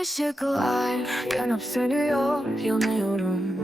ışıklar yanıp sönüyor yanıyorum.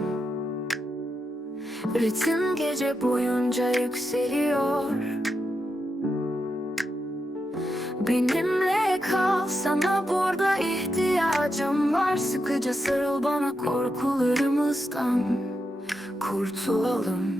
Ritim gece boyunca yükseliyor. Benimle kal sana burada ihtiyacım var. Sıkıca sarıl bana korkularımızdan Kurtulalım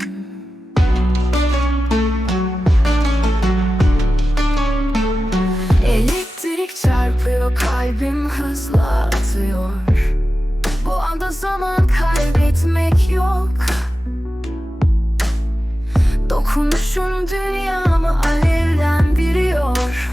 Bu anda zaman kaybetmek yok. Dokunuşun dünyamı alevlendiriyor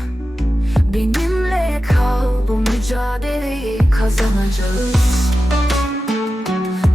Benimle kal bu mücadeleyi kazanacağız.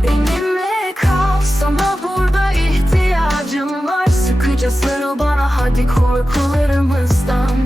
Benimle kal sana burada ihtiyacım var. Sıkıca sarıl bana hadi korkularımızdan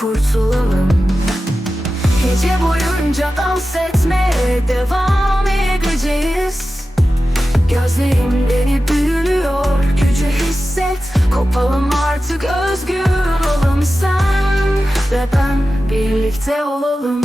kurtulalım. Gece boyunca Gözlerim beni büyülüyor Gücü hisset. Kopalım artık özgür olalım Sen ve ben birlikte olalım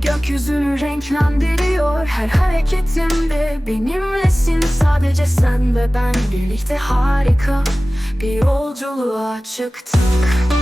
gökyüzünü renklendiriyor Her hareketimde benimlesin. Sadece sen ve ben Birlikte harika bir yolculuğa çıktık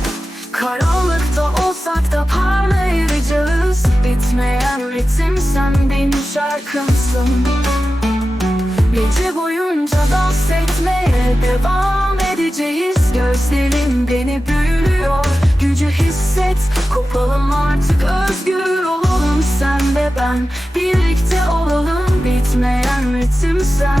Gözlerim beni büyülüyor Gücü hisset Kopalım artık özgür olalım Sen ve ben. Birlikte olalım Bitmeyen ritim sen.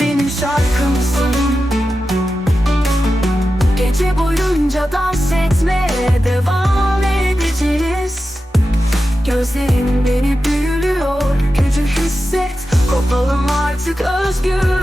Benim şarkımsın Gece boyunca dans etmeye devam edeceğiz. Gözlerin beni büyülüyor Gücü hisset Kopalım artık özgür